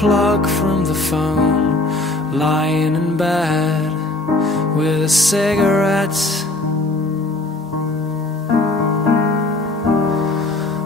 plug from the phone, lying in bed with a cigarette.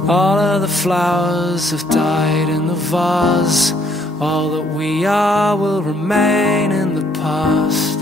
All of the flowers have died in the vase. All that we are will remain in the past.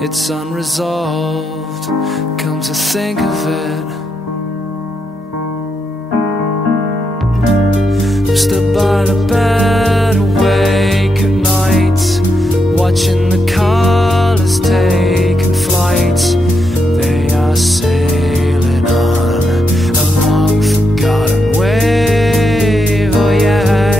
It's unresolved, come to think of it. Stood by the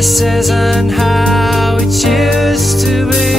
This isn't how it used to be.